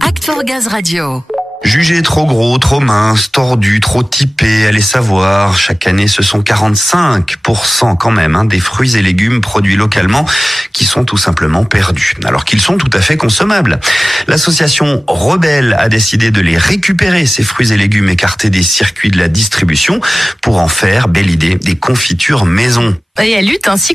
Act Gaz Radio. Jugé trop gros, trop mince, tordu, trop typé, allez savoir. Chaque année, ce sont 45% quand même hein, des fruits et légumes produits localement qui sont tout simplement perdus, alors qu'ils sont tout à fait consommables. L'association Rebelle a décidé de les récupérer, ces fruits et légumes écartés des circuits de la distribution, pour en faire, belle idée, des confitures maison. Et elle lutte ainsi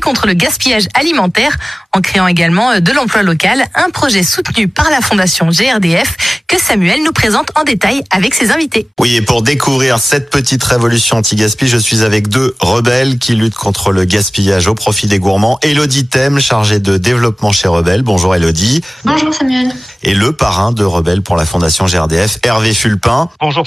contre le gaspillage alimentaire en créant également euh, de l'emploi local, un projet soutenu par la fondation GRDF que Samuel nous présente en détail avec ses invités. Oui, et pour découvrir cette petite révolution anti-gaspi, je suis avec deux rebelles qui luttent contre le gaspillage au profit des gourmands. Elodie Thème, chargée de développement chez Rebelle. Bonjour Elodie. Bonjour Samuel. Et le parrain de Rebelle pour la fondation GRDF, Hervé Fulpin. Bonjour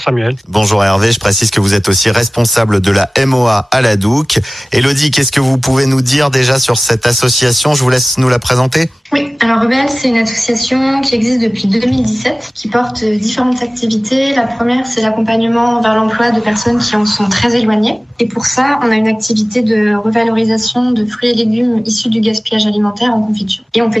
Samuel. Bonjour Hervé, je précise que vous êtes aussi responsable de la MOA à la Douque. Elodie, qu'est-ce que vous pouvez nous dire déjà sur cette association? Je vous laisse nous la présenter. Oui, alors Rebelle, c'est une association qui existe depuis 2017, qui porte différentes activités. La première, c'est l'accompagnement vers l'emploi de personnes qui en sont très éloignées. Et pour ça, on a une activité de revalorisation de fruits et légumes issus du gaspillage alimentaire en confiture. Et on fait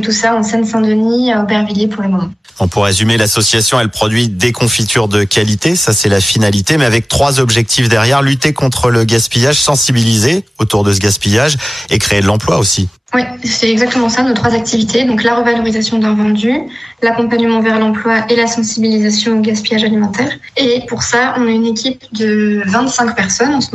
tout ça en Seine-Saint-Denis, à Aubervilliers pour le moment. On pour résumer, l'association, elle produit des confitures de qualité, ça c'est la finalité, mais avec trois objectifs derrière, lutter contre le gaspillage, sensibiliser autour de ce gaspillage et créer de l'emploi aussi. Oui, c'est exactement ça, nos trois activités. Donc la revalorisation d'un vendu, l'accompagnement vers l'emploi et la sensibilisation au gaspillage alimentaire. Et pour ça, on a une équipe de 25 personnes en ce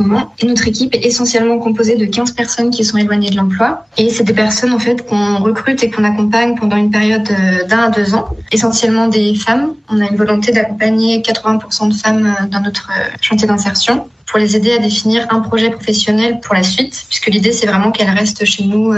moment. Et notre équipe est essentiellement composée de 15 personnes qui sont éloignées de l'emploi. Et c'est des personnes en fait qu'on recrute et qu'on accompagne pendant une période d'un à deux ans. Essentiellement des femmes. On a une volonté d'accompagner 80% de femmes dans notre chantier d'insertion pour les aider à définir un projet professionnel pour la suite, puisque l'idée c'est vraiment qu'elles restent chez nous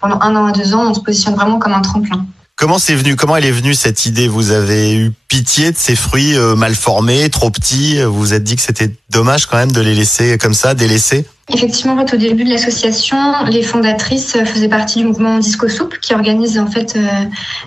pendant un an à deux ans. On se positionne vraiment comme un tremplin. Comment c'est venu Comment elle est venue cette idée? Vous avez eu pitié de ces fruits mal formés, trop petits? Vous vous êtes dit que c'était dommage quand même de les laisser comme ça, délaissés? Effectivement, en fait, au début de l'association, les fondatrices faisaient partie du mouvement Disco Soup, qui organise en fait euh,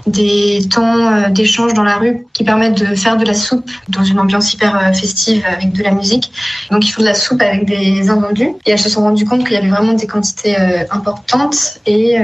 des temps euh, d'échange dans la rue qui permettent de faire de la soupe dans une ambiance hyper euh, festive avec de la musique. Donc, ils font de la soupe avec des invendus. Et elles se sont rendues compte qu'il y avait vraiment des quantités importantes et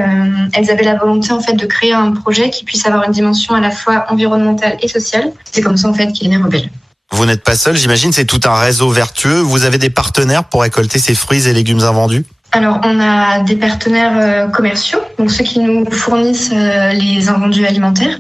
elles avaient la volonté en fait de créer un projet qui puisse avoir une dimension à la fois environnementale et sociale. C'est comme ça en fait qu'il est né Rebelle. Vous n'êtes pas seul, j'imagine, c'est tout un réseau vertueux. Vous avez des partenaires pour récolter ces fruits et légumes invendus? Alors, on a des partenaires commerciaux, donc ceux qui nous fournissent les invendus alimentaires.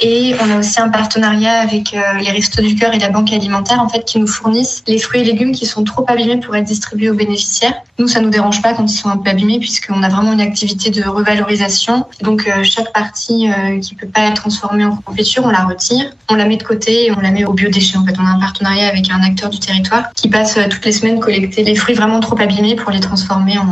Et on a aussi un partenariat avec les Restos du Cœur et la Banque alimentaire, en fait, qui nous fournissent les fruits et légumes qui sont trop abîmés pour être distribués aux bénéficiaires. Nous, ça nous dérange pas quand ils sont un peu abîmés, puisqu'on a vraiment une activité de revalorisation. Donc, chaque partie qui peut pas être transformée en confiture, on la retire, on la met de côté et on la met au biodéchet. En fait, on a un partenariat avec un acteur du territoire qui passe toutes les semaines collecter les fruits vraiment trop abîmés pour les transformer en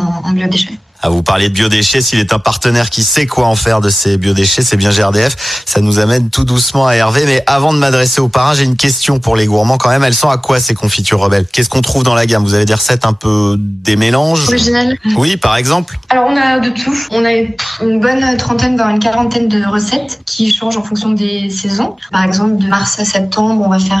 en, biodéchets. Ah, vous parliez de biodéchets, s'il est un partenaire qui sait quoi en faire de ces biodéchets, c'est bien GRDF. Ça nous amène tout doucement à Hervé. Mais avant de m'adresser aux parrains, j'ai une question pour les gourmands quand même. Elles sont à quoi ces confitures rebelles Qu'est-ce qu'on trouve dans la gamme? Vous avez des recettes un peu des mélanges? Originales Oui, par exemple Alors on a de tout. On a une bonne trentaine, voire une quarantaine de recettes qui changent en fonction des saisons. Par exemple, de mars à septembre, on va faire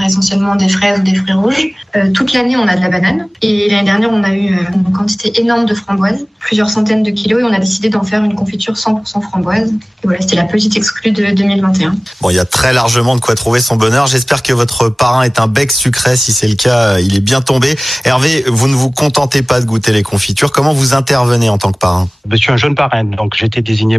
essentiellement des fraises ou des fruits rouges. Euh, toute l'année, on a de la banane. Et l'année dernière, on a eu une quantité énorme de framboises, plusieurs centaines de kilos et on a décidé d'en faire une confiture 100% framboise. Et voilà, c'était la petite exclue de 2021. Bon, il y a très largement de quoi trouver son bonheur. J'espère que votre parrain est un bec sucré. Si c'est le cas, il est bien tombé. Hervé, vous ne vous contentez pas de goûter les confitures. Comment vous intervenez en tant que parrain? Je suis un jeune parrain, donc j'ai été désigné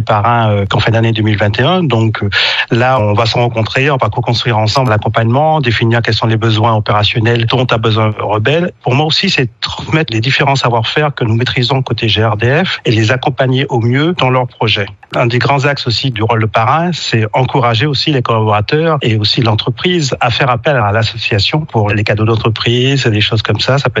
parrain euh, qu'en fin d'année 2021. Donc euh, là, on va se rencontrer, on va co-construire ensemble l'accompagnement, définir quels sont les besoins opérationnels dont a besoin Rebelle. Pour moi aussi, c'est transmettre les différents savoir-faire que nous maîtrisons côté GRDF et les accompagner au mieux dans leurs projets. Un des grands axes aussi du rôle de parrain, c'est encourager aussi les collaborateurs et aussi l'entreprise à faire appel à l'association pour les cadeaux d'entreprise, des choses comme ça. Ça peut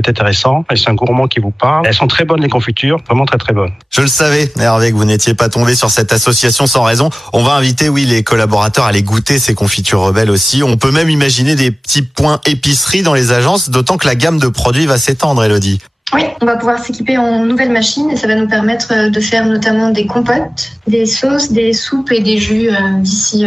être intéressant. C'est un gourmand qui vous parle. Elles sont très bonnes les confitures, vraiment très très bonnes. Je le savais, Hervé, que vous n'étiez pas tombé sur cette association sans raison. On va inviter, oui, les collaborateurs à aller goûter ces confitures rebelles aussi. On peut même imaginer des petits points épicerie dans les agences, d'autant que la gamme de produits va s'étendre, Elodie. Oui, on va pouvoir s'équiper en nouvelles machines et ça va nous permettre euh, de faire notamment des compotes, des sauces, des soupes et des jus euh, d'ici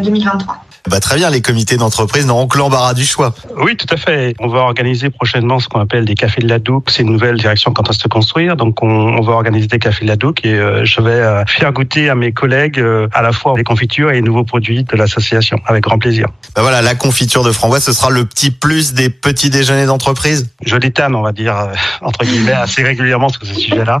2023. Bah, très bien, les comités d'entreprise n'auront que l'embarras du choix. Oui, tout à fait. On va organiser prochainement ce qu'on appelle des cafés de la Douque. C'est une nouvelle direction quand on se construire. Donc, on, on, va organiser des cafés de la Douque et euh, je vais euh, faire goûter à mes collègues euh, à la fois les confitures et les nouveaux produits de l'association avec grand plaisir. Bah voilà, la confiture de framboise, ce sera le petit plus des petits déjeuners d'entreprise. Je détane, on va dire, entre guillemets, assez régulièrement sur ce sujet-là.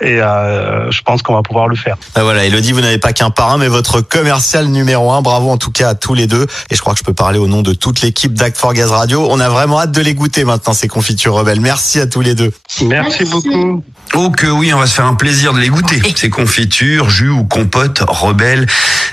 Et je pense qu'on va pouvoir le faire. Bah voilà, Elodie, vous n'avez pas qu'un parrain, mais votre commercial numéro un. Bravo en tout cas à tous les deux. Et je crois que je peux parler au nom de toute l'équipe d'Act for Gaz Radio. On a vraiment hâte de les goûter maintenant, ces confitures rebelles. Merci à tous les deux. Merci, beaucoup. Oh que oui, on va se faire un plaisir de les goûter. Ces confitures, jus ou compotes rebelles.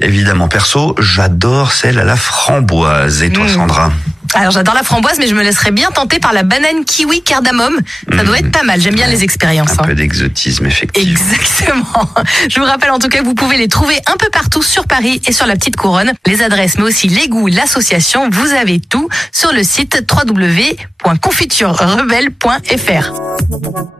Évidemment, perso, j'adore celle à la framboise. Et toi, Mmh. Sandra? Alors j'adore la framboise, mais je me laisserais bien tenter par la banane kiwi cardamome. Ça Mmh. doit être pas mal. J'aime bien les expériences. Un hein. peu d'exotisme, effectivement. Exactement. Je vous rappelle en tout cas que vous pouvez les trouver un peu partout sur Paris et sur la petite couronne. Les adresses, mais aussi les goûts, l'association, vous avez tout sur le site www.confiturerebelle.fr.